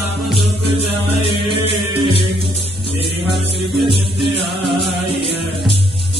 ਸਭ ਦੁੱਖ ਜਾਏ। ਤੇਰੀ ਹਰ ਕਿਰਪਾ ਤੇ ਆਈ ਹੈ।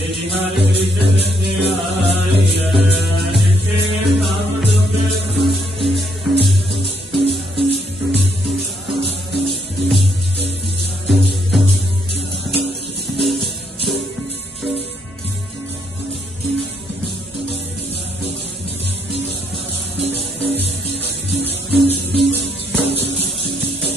ਤੇਰੀ ਹਰ ਤੇ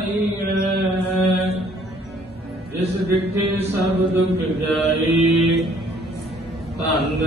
ਕ੍ਰਿਸ਼ਨ ਧਿਆਈ ਹੈ ਇਸ ਵਿਖੇ ਸਭ ਦੁੱਖ ਜਾਈ। ਧੰਨ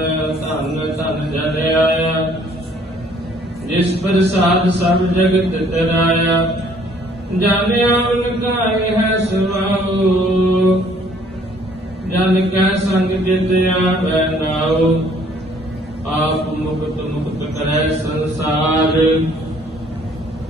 ਧੰਨ ਧੰਨ ਜਨ ਆਇਆ ਜਿਸ ਪ੍ਰਸਾਦ ਸਭ ਜਗਤ ਤਰਾਇਆ। ਜਾਣਿਆ ਉਨ ਕਾਇ ਹੈ ਸੁਆਉ ਜਨ ਕੈ ਸੰਗ ਜਿਤ ਆਵੈ ਨਾਉ। ਆਪ ਮੁਕਤ ਮੁਕਤ ਕਰੈ ਸੰਸਾਰ।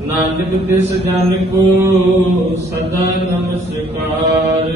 ਨਾਨਕ ਤਿਸ ਜਨ ਕੋ ਸਦਾ ਨਮਸਕਾਰ।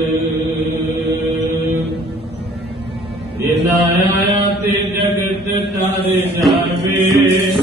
ਜਿਨਾ ਆਇਆ ਤੇ ਜਗਤ ਤਾਰੇ ਜਾਵੇ।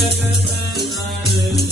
ਆਇਆ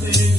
ਤੇ ਜਗਤ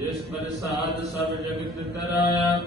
ਜਿਸ ਪ੍ਰਸਾਦ ਸਭ ਜਗਤ ਤਰਾਇਆ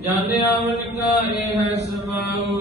ਜਾਣਿਆ ਮਨ ਕਾ ਇਹ ਹੈ ਸਮਾਉ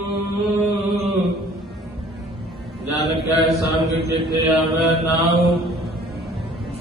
ਜਨ ਕੈ ਸੰਗ ਚਿਤ ਆਵੈ ਨਾਉ,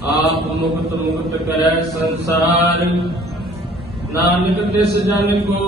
ਆਪ ਮੁਕਤ ਮੁਕਤ ਕਰੈ ਸੰਸਾਰ। ਨਾਨਕ ਤਿਸ ਜਨ ਕੋ,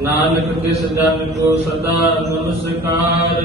ਨਾਨਕ ਤਿਸ ਜਨ ਕੋ ਸਦਾ ਨਮਸਕਾਰ।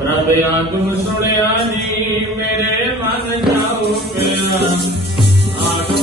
ਪ੍ਰਭ ਆਗਮ ਸੁਣਿਆ ਜੀ ਮੇਰੇ ਮਨ ਜਾਉ ਪਿਆ। ਆਗਮ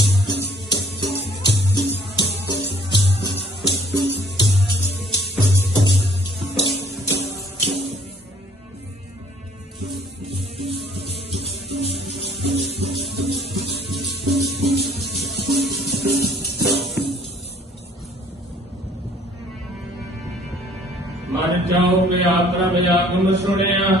ਮਨ ਪਿਆ ਪ੍ਰਭ ਆਗਮ ਸੁਣਿਆ।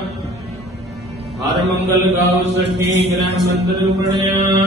ਹਰ ਮੰਗਲ ਗਾਓ ਸਖੀ ਗ੍ਰਹਿ ਮੰਤਰ ਬਣਿਆ।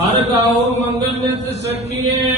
ਹਰ ਗਾਓ ਮੰਗਲ ਨਿਤ ਸਖੀਏ।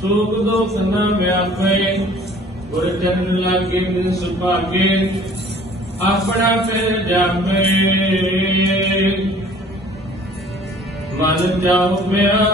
ਸੁਖ ਦੁਖ ਨਾ ਵਿਆਪੇ। ਗੁਰ ਚਰਨ ਲਾਗੇ ਬਿਨ ਸੁਭਾਗੇ। ਆਪਣਾ ਫਿਰ ਜਾਪੇ। ਮਨ ਜਾਉ ਪਿਆ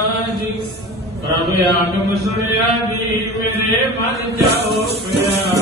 ਪ੍ਰਭ ਆਗਮ ਸੁਣਿਆ ਜੀ ਮੇਰੇ ਮਨ ਜਾਉ ਪਿਆ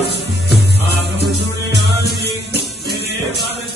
ਆਗਮ ਸੁਣਿਆ ਜੀ ਮੇਰੇ ਮਨ